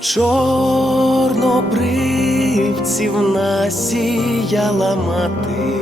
Чорнобривців насіяла мати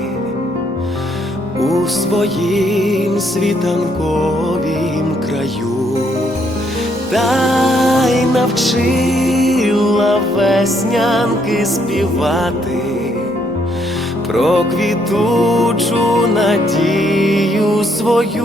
у своїм світанковім краю, та й навчила веснянки співати про квітучу надію свою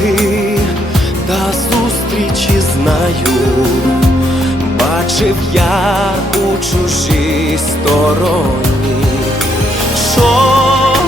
розлуки та зустрічі знаю, бачив я у чужій стороні, чорнобривці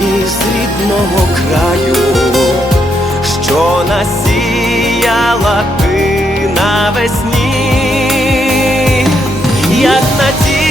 із рідного краю, що насіяла ти навесні, як на ті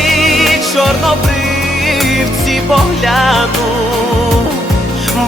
чорнобривці погляну,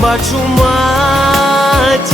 бачу матір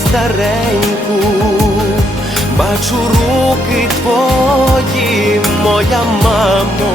стареньку, бачу руки твої, моя мамо,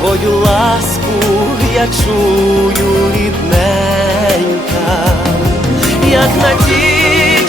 твою ласку я чую рідненька, як на ті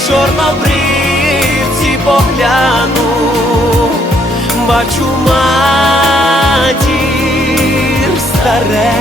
чорнобривці погляну, бачу матір стареньку,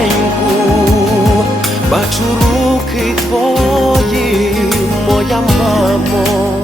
моя мамо,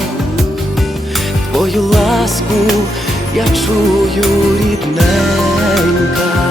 твою ласку я чую рідненька.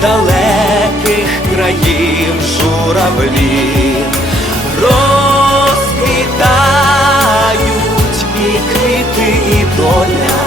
далеких країв журавлі розквітають і квіти, і доля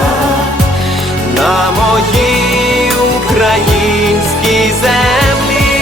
на моїй українській землі,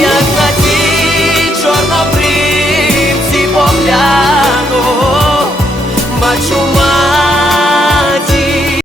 як на тій чорнобривці погляну, бачу.